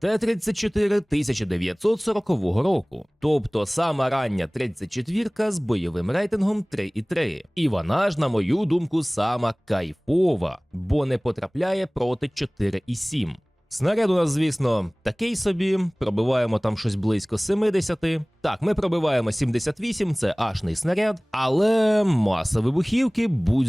Т-34 1940 року, тобто сама рання 34-ка з бойовим рейтингом 3,3. І вона ж, на мою думку, сама кайфова, бо не потрапляє проти 4,7. Снаряд у нас, звісно, такий собі. Пробиваємо там щось близько 70. Так, ми пробиваємо 78, це ашний снаряд, але маса вибухівки, будь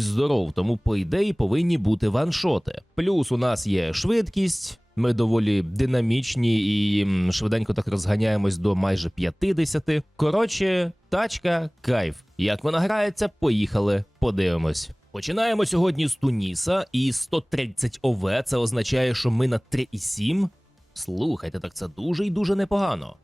здоров, тому по ідеї повинні бути ваншоти. Плюс у нас є швидкість. Ми доволі динамічні і швиденько так розганяємось до майже 50. Коротше, тачка, кайф. Як вона грається, поїхали, подивимось. Починаємо сьогодні з Туніса, і 130 ОВ це означає, що ми на 3,7. Слухайте, так це дуже і дуже непогано.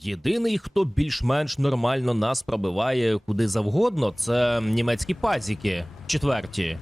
Єдиний, хто більш-менш нормально нас пробиває куди завгодно, це німецькі пазіки, четверті.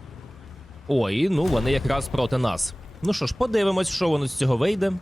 Ой, ну вони якраз проти нас. Ну що ж, подивимось, що воно з цього вийде.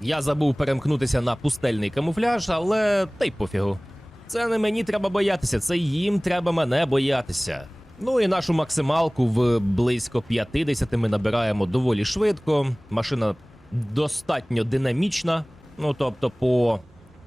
Я забув перемкнутися на пустельний камуфляж, але та й пофігу. Це не мені треба боятися, це їм треба мене боятися. Ну і нашу максималку в близько 50 ми набираємо доволі швидко. Машина достатньо динамічна. Ну тобто, по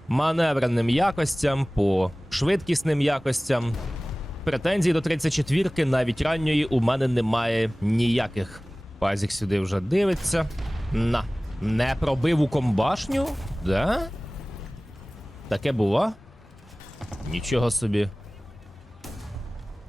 маневреним якостям, по швидкісним якостям. Претензій до 34-ки навіть ранньої у мене немає ніяких. Пазік сюди вже дивиться. На. Не пробив у комбашню? Да? Таке бува? Нічого собі.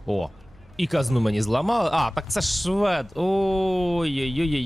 О, і казну мені зламали. А, так це швед. Ой-ой-ой-ой.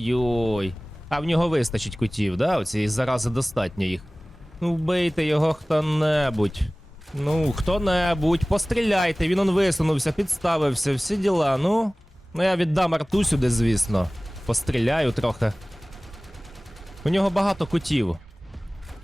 А в нього вистачить кутів, да? Оцієї зарази достатньо їх. Ну, вбийте його хто-небудь. Ну, хто-небудь, постріляйте, він он висунувся, підставився, всі діла, ну. Ну я віддам арту сюди, звісно. Постріляю трохи. У нього багато кутів.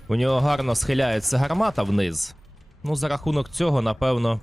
У нього гарно схиляється гармата вниз. Ну, за рахунок цього, напевно,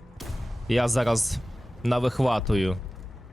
я зараз навихватую.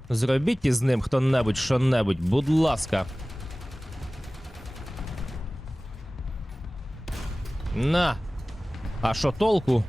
Зробіть із ним хто-небудь що-небудь, будь ласка. На. А що толку?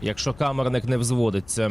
Якщо камерник не взводиться.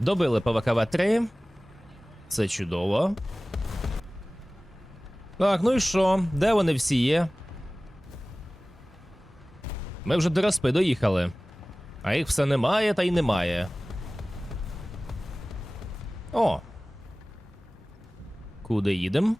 Добили ПВКВ 3. Це чудово. Так, ну і що? Де вони всі є? Ми вже до Респи доїхали. А їх все немає та й немає. О. Куди їдем?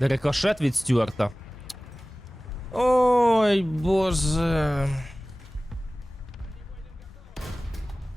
Рикошет від Стюарта. Ой, боже.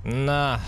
На.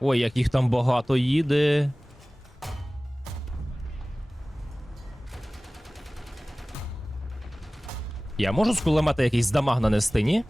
Ой, як їх там багато їде. Я можу з кулемета якийсь дамаг нанести, ні?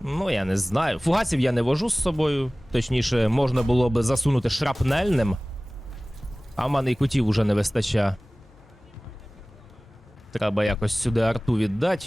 Ну, я не знаю. Фугасів я не вожу з собою. Точніше, можна було би засунути шрапнельним. А мене і кутів уже не вистачає. Треба якось сюди арту віддати.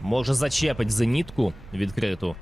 Може зачепить зенітку відкриту.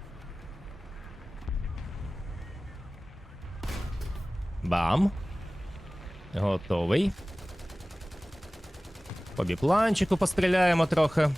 Бам. Готовий. По біпланчику постріляємо трохи.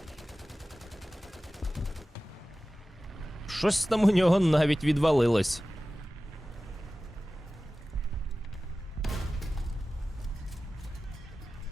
Щось там у нього навіть відвалилось.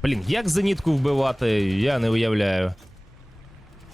Блін, як зенітку вбивати, я не уявляю.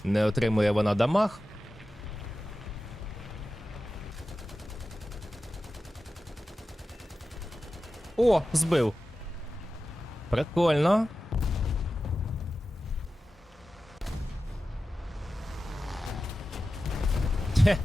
Не отримує вона дамаг. О, збив. Прикольно. Хе.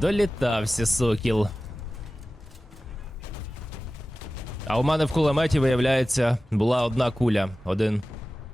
Долітався сокіл. А у мене в кулеметі, виявляється, була одна куля, один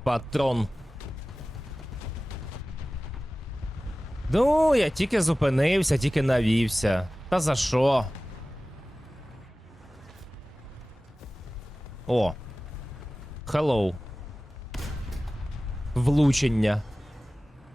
патрон. Ну, я тільки зупинився, тільки навівся. Та за що? О. Hello. Влучення.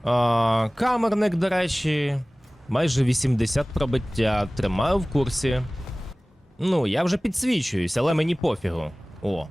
А, камерник, до речі. Майже 80 пробиття. Тримаю в курсі. Ну, я вже підсвічуюсь, але мені пофігу. О.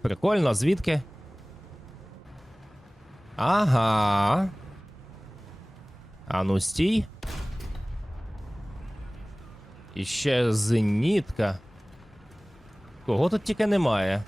Прикольно, звідки? Ага. А ну стій. І ще зенітка. Кого тут тільки немає.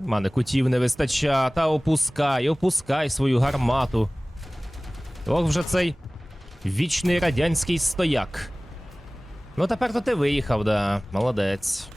Мене кутів не вистачає, та опускай, опускай свою гармату. Ох вже цей вічний радянський стояк. Ну тепер то ти виїхав, да. Молодець.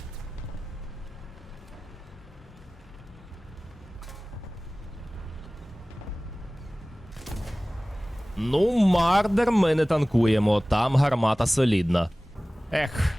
Ну, мардер ми не танкуємо, там гармата солідна. Ех.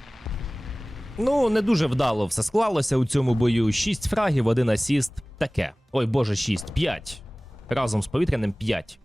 Ну, не дуже вдало все склалося у цьому бою. 6 фрагів, один асіст. Таке. Ой, боже, 6, 5. Разом з повітряним 5.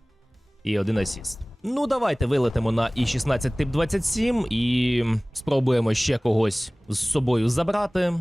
І один асіст. Ну, давайте вилетимо на І-16 тип 27 і спробуємо ще когось з собою забрати.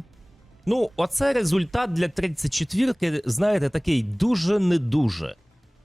Ну, оце результат для 34-ки, знаєте, такий дуже не дуже.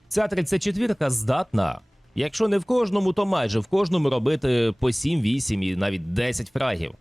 Ця 34-ка здатна, якщо не в кожному, то майже в кожному робити по 7, 8 і навіть 10 фрагів.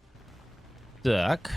Так.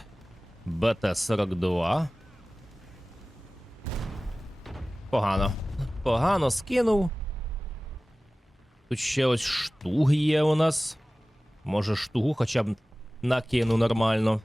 БТ-42. Погано. Погано скинув. Тут ще ось штуг є у нас. Може, штугу хоча б накину нормально.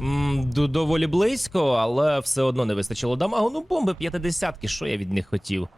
М, доволі близько, але все одно не вистачило дамагу. Ну, бомби 50-ки, що я від них хотів?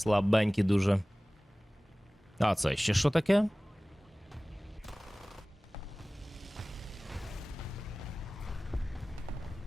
Слабенькі дуже. А це ще що таке?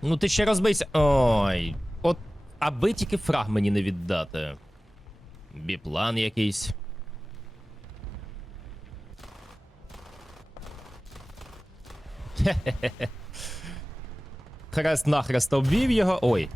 Ну ти ще розбийся. Ой. От аби тільки фраг мені не віддати. Біплан якийсь. Хе-хе-хе. Хрест нахрест обвів його. Ой.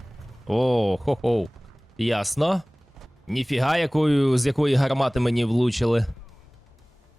О, хо-хо. Ясно. Ніфіга, якою, з якої гармати мені влучили.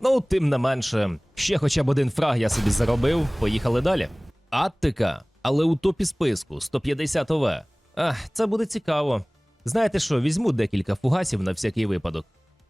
Ну, тим не менше, ще хоча б один фраг я собі заробив. Поїхали далі. Аттика, але у топі списку 150 ОВ. Ах, це буде цікаво. Знаєте що, візьму декілька фугасів на всякий випадок.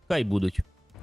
Хай будуть.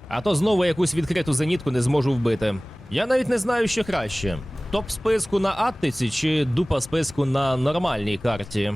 А то знову якусь відкриту зенітку не зможу вбити. Я навіть не знаю, що краще: топ списку на Аттиці чи дупа списку на нормальній карті.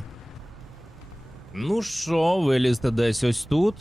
Ну що, вилізти десь ось тут.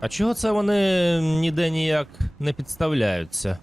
А чого це вони ніде ніяк не підставляються?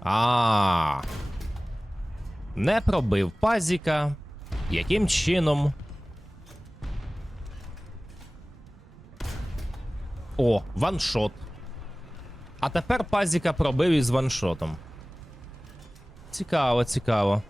А. Не пробив пазіка. Яким чином? О, ваншот. А тепер пазіка пробив із ваншотом. Цікаво, цікаво.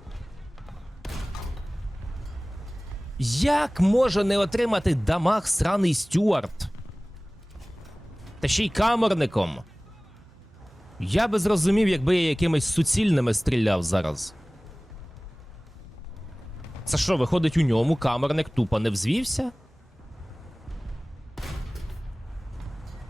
Як може не отримати дамаг сраний Стюарт? Та ще й камерником. Я би зрозумів, якби я якимись суцільними стріляв зараз. Це що, виходить, у ньому камерник тупо не взвівся?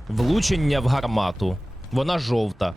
Влучення в гармату. Вона жовта.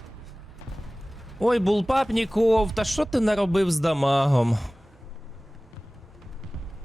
Ой, булпапніков, та що ти наробив з дамагом?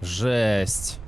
Жесть.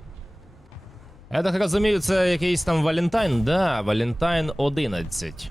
Я так розумію, це якийсь там Валентайн, да, Валентайн 11.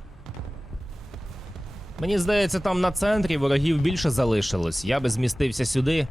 Мені здається, там на центрі ворогів більше залишилось. Я би змістився сюди.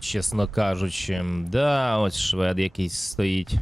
Чесно кажучи, да, ось швед якийсь стоїть.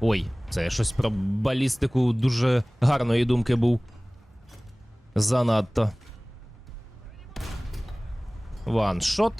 Ой, це я щось про балістику дуже гарної думки був. Занадто. Ваншот.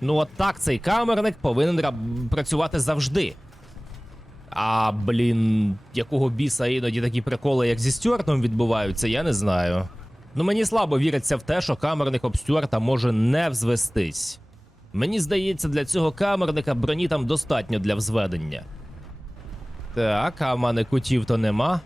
Ну, от так цей камерник повинен працювати завжди. А, блін, якого біса іноді такі приколи, як зі Стюартом відбуваються, я не знаю. Ну мені слабо віриться в те, що камерник об Стюарта може не взвестись. Мені здається, для цього камерника броні там достатньо для взведення. Так, а в мене кутів то нема.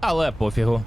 Але пофігу.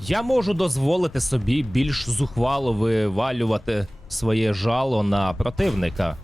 Я можу дозволити собі більш зухвало вивалювати своє жало на противника.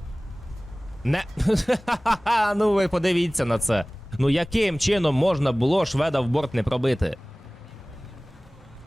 Не. Ну ви подивіться на це. Ну яким чином можна було шведа в борт не пробити?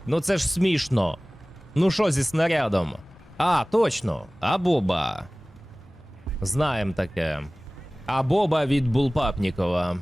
Ну це ж смішно. Ну що зі снарядом? А, точно, Абоба. Знаєм таке. Абоба від Булпапнікова.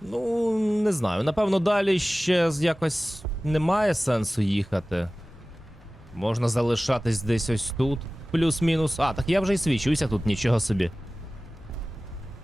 Ну, не знаю. Напевно, далі ще якось немає сенсу їхати. Можна залишатись десь ось тут. Плюс-мінус. А, так я вже й свічуся тут, нічого собі.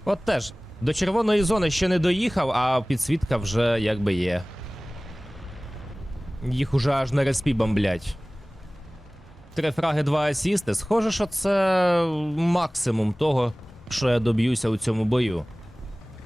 От теж, до червоної зони ще не доїхав, а підсвітка вже якби є. Їх уже аж на респі бомблять. Три фраги, два асісти. Схоже, що це максимум того, що я доб'юся у цьому бою.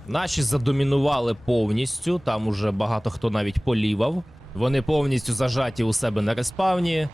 Наші задомінували повністю, там уже багато хто навіть полівав. Вони повністю зажаті у себе на респавні.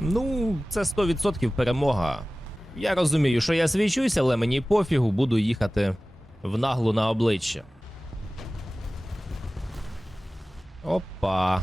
Ну, це 100% перемога. Я розумію, що я свічуся, але мені пофігу, буду їхати в наглу на обличчя. Опа.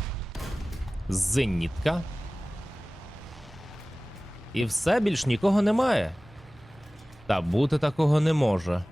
Зенітка. І все, більш нікого немає. Та бути такого не може.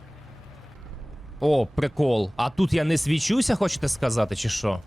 О, прикол. А тут я не свічуся, хочете сказати, чи що?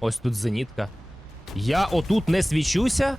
Ось тут зенітка. Я отут не свічуся?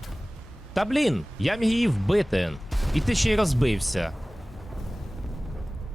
Та блін, я міг її вбити. І ти ще й розбився.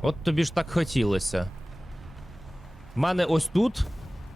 От тобі ж так хотілося. В мене ось тут,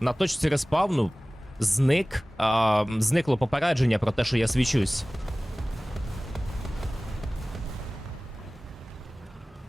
на точці респавну, зник. А, зникло попередження про те, що я свічусь.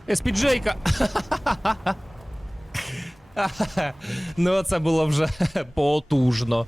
Еспіджейка! ну, це було вже потужно.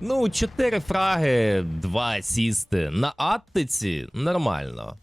Ну, 4 фраги, 2 асісти. На Аттиці нормально.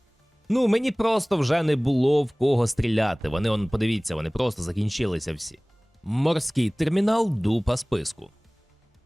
Ну, мені просто вже не було в кого стріляти. Вони, он, подивіться, вони просто закінчилися всі. Морський термінал дупа списку.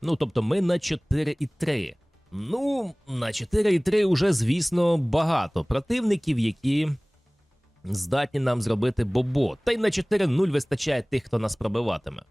Ну, тобто ми на 4,3. Ну, на 4,3 уже, звісно, багато противників, які здатні нам зробити бобо. Та й на 4-0 вистачає тих, хто нас пробиватиме.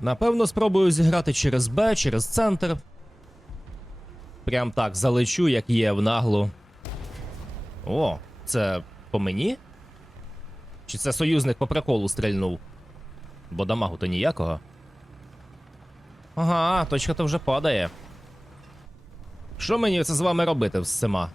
Напевно, спробую зіграти через Б, через центр. Прям так залечу, як є в наглу. О, це по мені? Чи це союзник по приколу стрільнув? Бо дамагу то ніякого. Ага, точка то вже падає. Що мені це з вами робити всіма?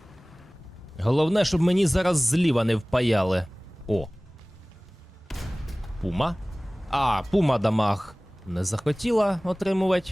Головне, щоб мені зараз зліва не впаяли. О. Пума? А, пума дамаг не захотіла отримувати.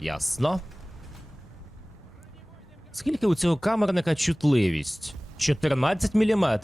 Ясно. Скільки у цього камерника чутливість? 14 мм.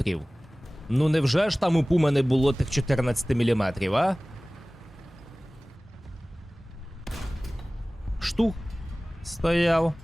Ну невже ж там у пума не було тих 14 мм, а? Штук стояв.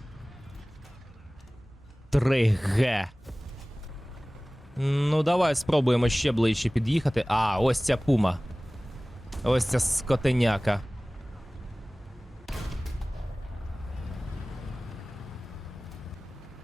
3Г. Ну, давай спробуємо ще ближче під'їхати. А, ось ця пума. Ось ця скотеняка.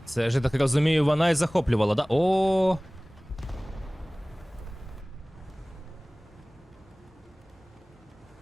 Це ж я так розумію, вона і захоплювала, да? О.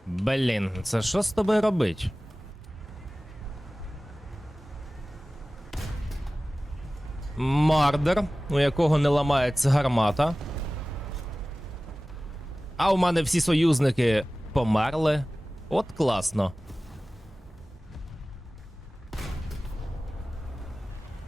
Блін, це що з тобою робить? Мардер, у якого не ламається гармата. А у мене всі союзники померли. От класно.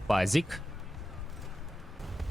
Пазік.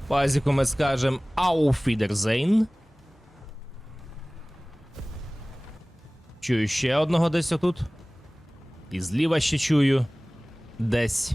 Пазіку ми скажемо Ауфідерзейн. Чую ще одного десь отут. І зліва ще чую. Десь.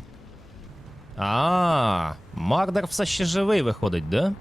А, Мардер все ще живий виходить, да?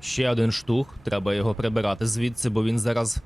Ще один штух, треба його прибирати звідси, бо він зараз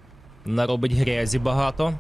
наробить грязі багато.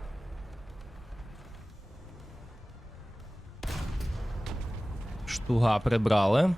Штуга прибрали.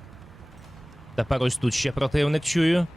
Тепер ось тут ще противник чую.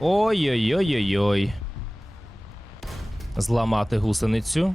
Ой-ой-ой-ой-ой. Зламати гусеницю.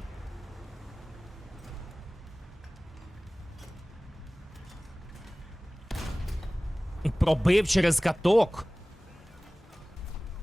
Пробив через каток.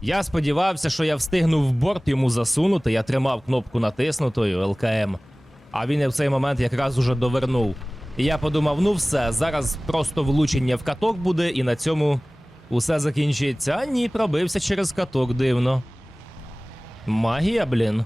Я сподівався, що я встигну в борт йому засунути. Я тримав кнопку натиснутою ЛКМ. А він в цей момент якраз уже довернув. І я подумав: ну все, зараз просто влучення в каток буде, і на цьому усе закінчиться. А ні, пробився через каток дивно. Магія, блін.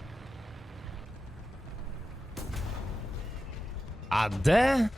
А де?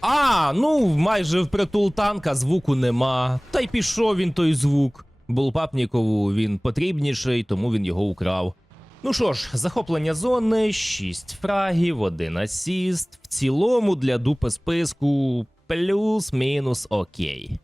А, ну майже впритул танка звуку нема. Та й пішов він той звук. Булпапнікову він потрібніший, тому він його украв. Ну що ж, захоплення зони, 6 фрагів, 1 асіст. В цілому для дупи списку плюс-мінус окей.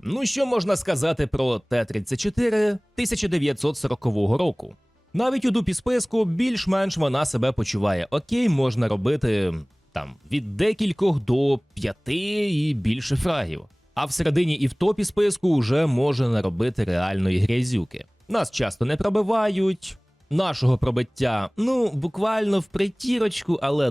Ну що можна сказати про Т-34 1940 року? Навіть у дупі списку більш-менш вона себе почуває окей, можна робити там від декількох до п'яти і більше фрагів. А всередині і в топі списку вже може наробити реальної грязюки. Нас часто не пробивають. Нашого пробиття, ну, буквально в притірочку, але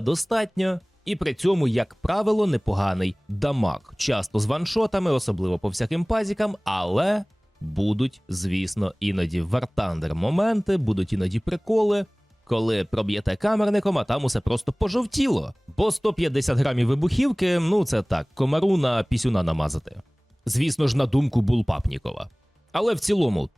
достатньо. І при цьому, як правило, непоганий дамаг. Часто з ваншотами, особливо по всяким пазікам, але будуть, звісно, іноді вартандер моменти, будуть іноді приколи, коли проб'єте камерником, а там усе просто пожовтіло. Бо 150 грамів вибухівки, ну це так, комару на пісюна намазати. Звісно ж, на думку Булпапнікова. Але в цілому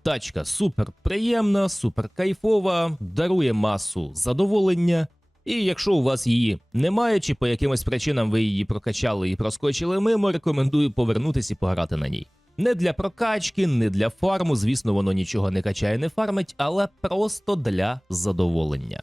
тачка супер приємна, супер кайфова, дарує масу задоволення. І якщо у вас її немає, чи по якимось причинам ви її прокачали і проскочили мимо, рекомендую повернутися і пограти на ній. Не для прокачки, не для фарму, звісно, воно нічого не качає, не фармить, але просто для задоволення.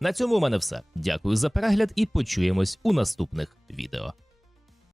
На цьому у мене все. Дякую за перегляд і почуємось у наступних відео.